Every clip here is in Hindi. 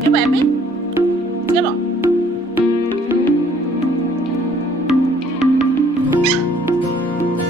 Cái bạn biết Cái bọn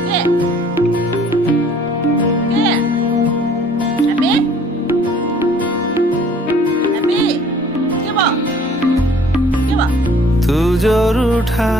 Cái Cái Bạn biết Bạn biết Cái bọn Cái bọn तू जो रूठा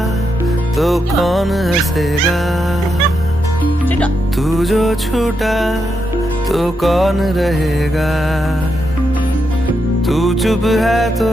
तो कौन हंसेगा Chết rồi तू जो छूटा तो कौन रहेगा? तू चुप है तो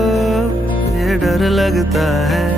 ये डर लगता है।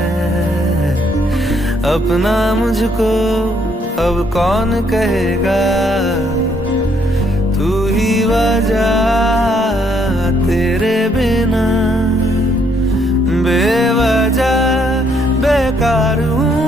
अपना मुझको अब कौन कहेगा? तू ही वजह तेरे बिना। बेवजह बेकार हूँ।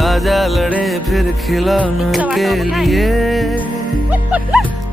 आजा लड़े फिर खिलौनों के लिए।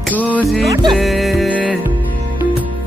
तू जीते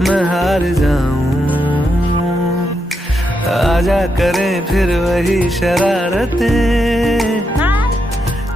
मैं हार जाऊँ। आजा करें फिर वही शरारतें।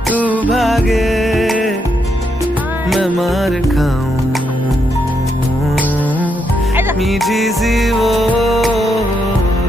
तू भागे मैं मार खाऊं। मीठी सी वो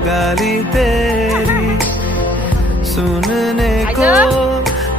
गाली तेरी सुनने को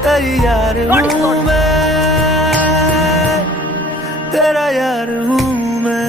तैयार हूँ मैं। तेरा यार हूँ मैं।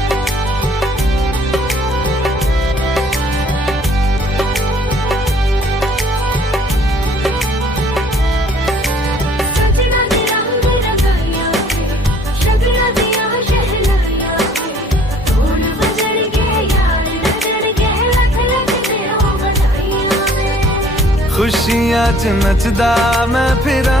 खुशियाँ च नचदा मैं फिरा।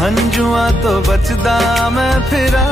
हंजुआ तो बचदा मैं फिरा।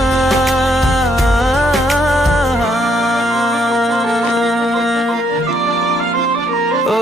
ओ,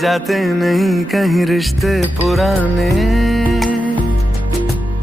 जाते नहीं कहीं रिश्ते पुराने।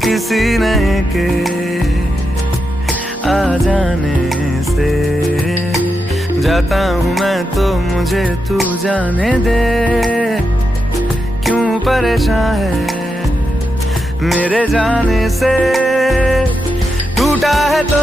किसी नए के आ जाने। जाता हूँ मैं तो मुझे तू जाने दे। क्यों परेशान है मेरे जाने से? टूटा है तो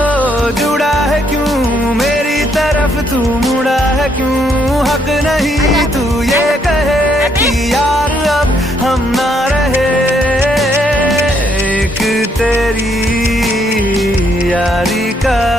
जुड़ा है क्यों? मेरी तरफ़ तू मुड़ा है क्यों? हक नहीं तू ये कहे कि यार अब हम ना रहे। एक तेरी यारी का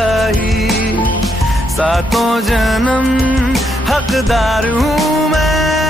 सातों जन्म हकदार हूँ मैं।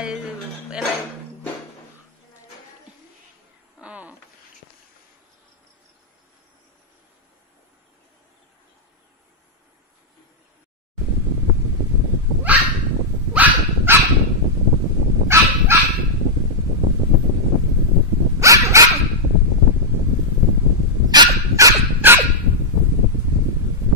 我要来